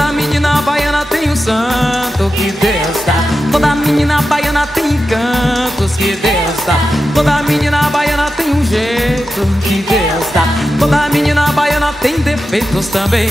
Toda menina baiana tem um santo que Deus dá. Toda menina baiana tem encantos que Deus dá. Toda menina baiana tem um jeito que Deus dá. Toda menina baiana tem defeitos também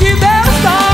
que Deus dá.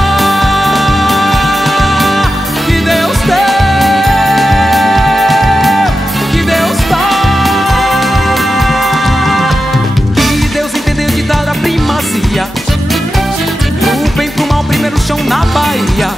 primeiro chão na Bahia.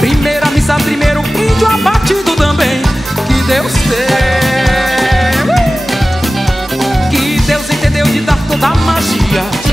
Primeira missa, primeiro índio abatido também. Que Deus tem. Uh! Que Deus entendeu de dar toda a magia.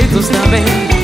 defeitos também.